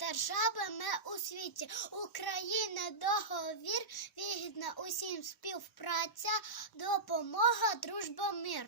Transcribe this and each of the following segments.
державами у світі. Україна договір, вигідна усім співпраця, допомога, дружба, мир.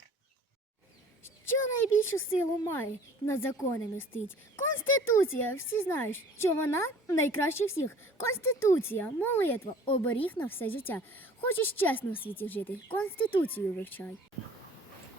Що найбільшу силу має над законами стоїть? Конституція. Всі знають, що вона найкраще всіх. Конституція, молитва, оберіг на все життя. Хочеш чесно в світі жити, конституцію вивчай.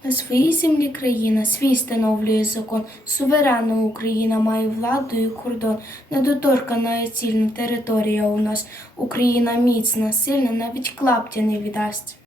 На своїй землі країна свій встановлює закон. Суверенна Україна має владу і кордон. Недоторкана і цільна територія у нас. Україна міцна, сильна, навіть клаптя не віддасть.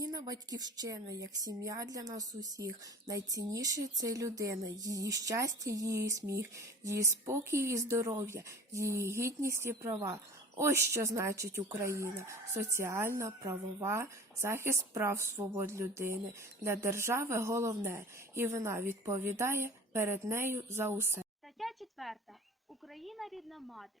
Батьківщина, як сім'я для нас усіх. Найцінніше це людина, її щастя, її сміх, її спокій і здоров'я, її гідність і права. Ось що значить Україна соціальна, правова, захист прав свобод людини для держави головне, і вона відповідає перед нею за усе. Стаття 4. Україна рідна мати.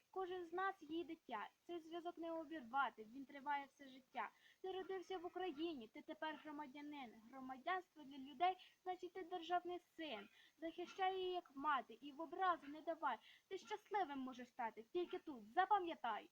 Кожен з нас її дитя. Цей зв'язок не обірвати, він триває все життя. Ти родився в Україні, ти тепер громадянин. Громадянство для людей, значить ти державний син. Захищай її як мати і в образу не давай. Ти щасливим можеш стати, тільки тут, запам'ятай.